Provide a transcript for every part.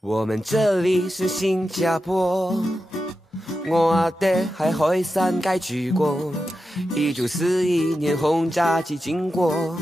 我们这里是新加坡，我阿爹还海山街住过，一九四一年轰炸机经过，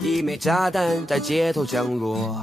一枚炸弹在街头降落。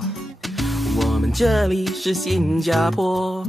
我们这里是新加坡，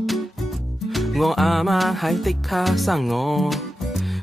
我阿妈还在卡上我，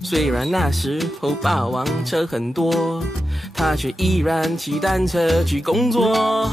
虽然那时候霸王车很多，她却依然骑单车去工作。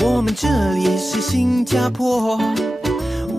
我们这里是新加坡，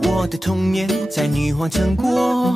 我的童年在女皇城过，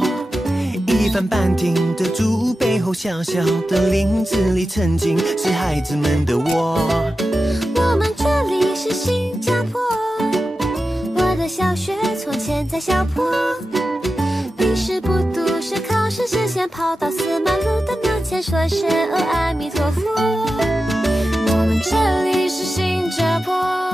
一帆半亭的竹背后，小小的林子里曾经是孩子们的窝。我们这里是新加坡，我的小学从前在小坡，历史不读是考试时先跑到司马路的庙前说：“学阿弥陀佛。”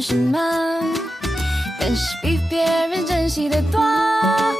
什么？但是比别人珍惜的多。哦，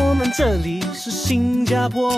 我们这里是新加坡，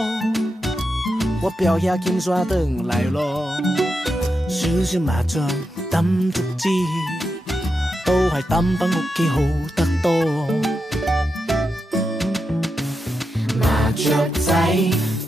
我表兄金山转来咯，收收麻将担竹枝，都还单板屋企好得多。麻雀仔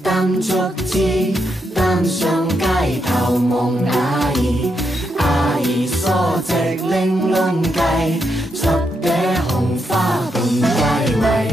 担竹枝，担上街头望阿姨。玲珑红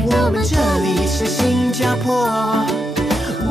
我们这里是新加坡，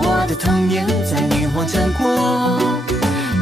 我的童年在女皇城过，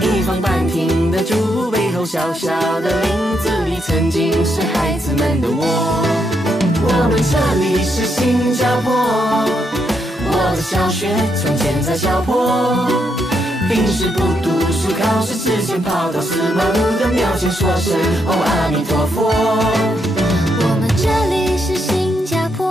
一方半厅的住，背后小小的林子，里曾经是孩子们的窝。我们这里是新加坡，我的小学从前在小坡，平时不读书，考试之前跑到四马路的。先说声哦，阿弥陀佛。我们这里是新加坡，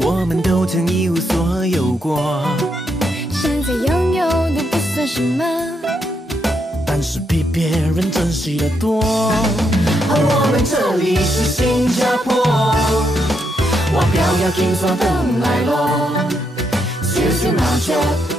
我们都曾一无所有过，现在拥有都不算什么，但是比别人珍惜的多。哦，我们这里是新加坡，我飘摇金色的来咯，谢谢麻雀。